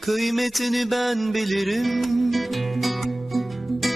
Kıymetini ben bilirim.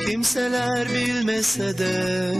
Kimseler bilmese de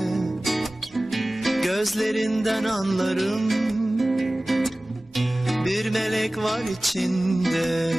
Gözlerinden anlarım. Bir melek var içinde.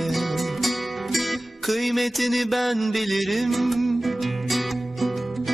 Kıymetini ben bilirim.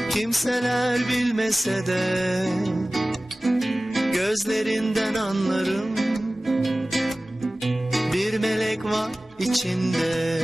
Kimseler bilmese de Gözlerinden anlarım Var içinde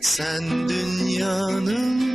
Sen dünyanın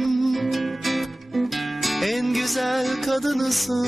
En güzel kadınısın.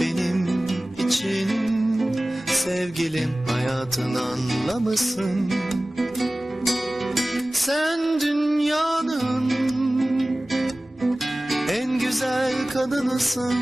Benim için Sevgilim hayatın anlamısın. Sen dünyanın en güzel kadınısın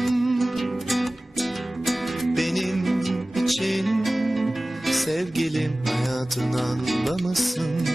sevgilim hayatın anlamısın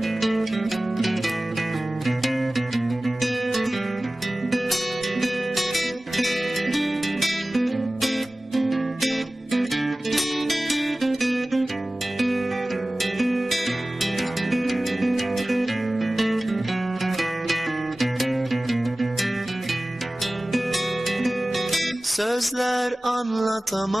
Sözler anlatamaz.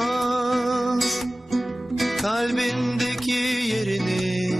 Kalbimdeki yerini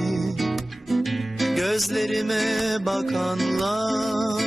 Gözlerime bakanlar.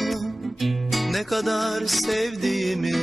Ne kadar sevdiğimi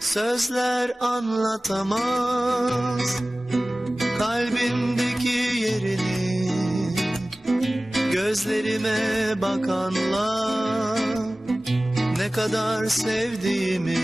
Sözler anlatamaz. Kalbimdeki yerini Gözlerime bakanlar ne kadar sevdiğimi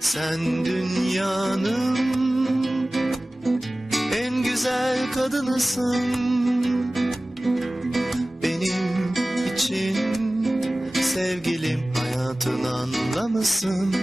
Sen dünyanın en güzel kadınısın. Benim için sevgilim hayatın anlamısın